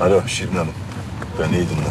Alo Şirin Hanım. Ben iyi dinle.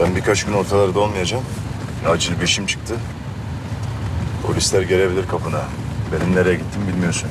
Ben birkaç gün ortalarda olmayacağım. Acil bir işim çıktı. Polisler gelebilir kapına. Benim nereye gittim bilmiyorsun.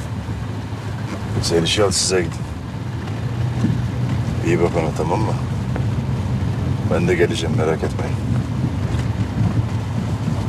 Zeliş'i al size gidin. İyi bak ona tamam mı? Ben de geleceğim merak etmeyin.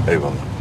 Eyvallah.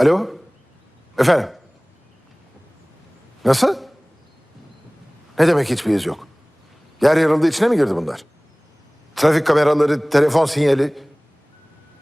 Alo? Efendim? Nasıl? Ne demek hiçbir iz yok? Yer yarıldı içine mi girdi bunlar? Trafik kameraları, telefon sinyali...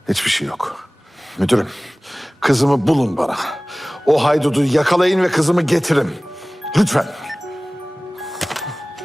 Hiçbir şey yok. Müdürüm, kızımı bulun bana. O haydudu yakalayın ve kızımı getirin. Lütfen.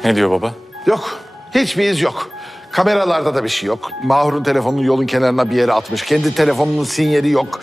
Ne diyor baba? Yok, hiçbir iz yok. Kameralarda da bir şey yok. Mahur'un telefonunu yolun kenarına bir yere atmış. Kendi telefonunun sinyali yok.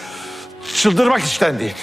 Çıldırmak işten değil.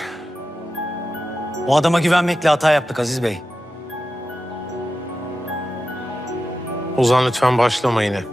O adama güvenmekle hata yaptık Aziz Bey. Ozan lütfen başlama yine.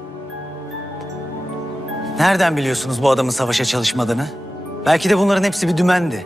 Nereden biliyorsunuz bu adamın savaşa çalışmadığını? Belki de bunların hepsi bir dümendi.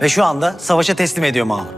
Ve şu anda savaşa teslim ediyor Mahur.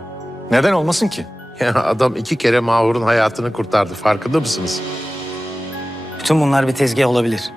Neden olmasın ki? Ya adam iki kere Mahur'un hayatını kurtardı. Farkında mısınız? Bütün bunlar bir tezgah olabilir.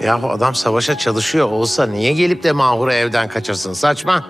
Yahu adam savaşa çalışıyor olsa niye gelip de Mahur'u evden kaçırsın? Saçma.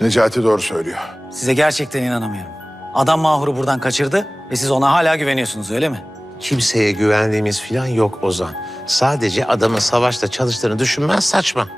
Necati doğru söylüyor. Size gerçekten inanamıyorum. Adam Mahur'u buradan kaçırdı ve siz ona hala güveniyorsunuz öyle mi? Kimseye güvendiğimiz falan yok Ozan. Sadece adamın savaşta çalıştığını düşünmen saçma.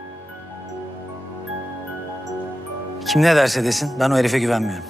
Kim ne derse desin ben o herife güvenmiyorum.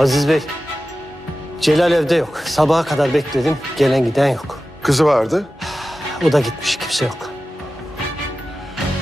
Aziz Bey, Celal evde yok. Sabaha kadar bekledim, gelen giden yok. Kızı vardı. O da gitmiş, kimse yok.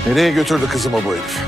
Nereye götürdü kızımı bu herif?